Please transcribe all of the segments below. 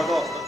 moja gosta.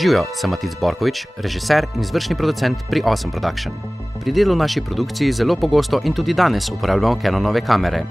Živijo, sem Matic Borkovič, režiser in izvršni producent pri Awesome Production. Pri delu v naši produkciji zelo pogosto in tudi danes uporabljamo Canonove kamere.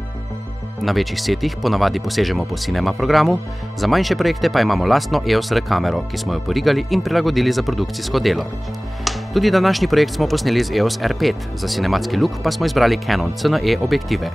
Na večjih setih ponavadi posežemo po cinema programu, za manjše projekte pa imamo lastno EOS R kamero, ki smo jo porigali in prilagodili za produkcijsko delo. Tudi današnji projekt smo posneli z EOS R5, za cinematski luk pa smo izbrali Canon CNE objektive.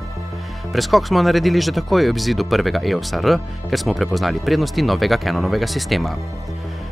Preskok smo naredili že takoj ob izidu prvega EOS R, ker smo prepoznali prednosti novega Canonovega sistema.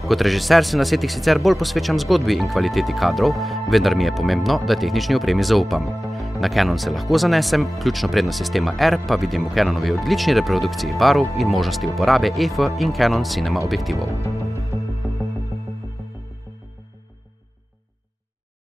Kot režiser se na setih sicer bolj posvečam zgodbi in kvaliteti kadrov, vendar mi je pomembno, da tehnični opremi zaupam. Na Canon se lahko zanesem, ključno prednost sistema R pa vidim v Canonovi odlični reprodukciji barv in možnosti uporabe EF in Canon Cinema objektivov.